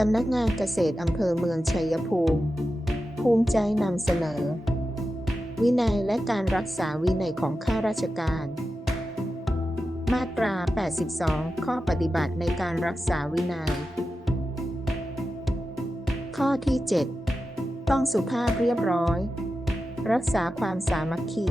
สำนักงานเกษตรอำเภอเมืองชัยภูมิ ภูมิใจนำเสนอ วินัยและการรักษาวินัยของข้าราชการ มาตรา 82 ข้อปฏิบัติในการรักษาวินัย ข้อที่ 7 ต้องสุภาพเรียบร้อย รักษาความสามัคคี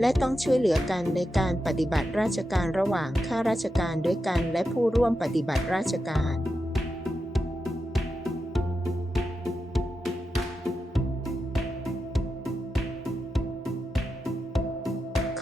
และต้องช่วยเหลือกันในการปฏิบัติราชการระหว่างข้าราชการด้วยกันและผู้ร่วมปฏิบัติราชการ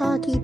ข้อที่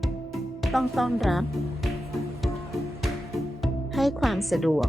8 ต้องต้อนรับ ให้ความสะดวก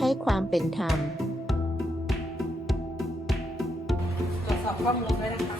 ให้ความเป็นธรรมตรวจสอบข้อมูลด้วยนะคะ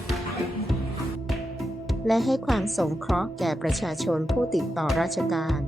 และให้ความสงเคราะห์แก่ประชาชนผู้ติดต่อราชการ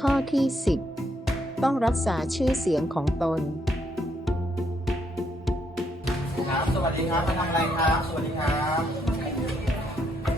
ข้อที่ 10 ต้องรักษาชื่อเสียงของตน ครับ สวัสดีครับ มาทำอะไรครับ สวัสดีครับ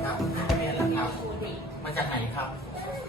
ครับคุณทะเบียนเหรอครับ มาจากไหนครับ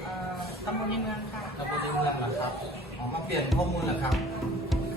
เอ่อตำบลในเมืองค่ะตำบลในเมืองเหรอครับอ๋อมาเปลี่ยนข้อมูลเหรอครับ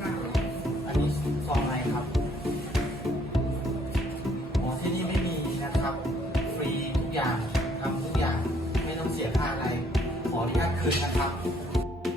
ค่ะ อันนี้ซองอะไรครับ อ๋อ ที่นี่ไม่มีนะครับ ฟรีทุกอย่างทำทุกอย่าง ไม่ต้องเสียค่าอะไร ขออนุญาตคืนนะครับ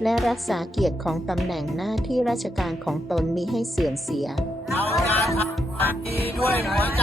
และรักษาเกียรติของตำแหน่งหน้าที่ราชการของตนมิให้เสื่อมเสียเอาการทำดีด้วยหัวใจ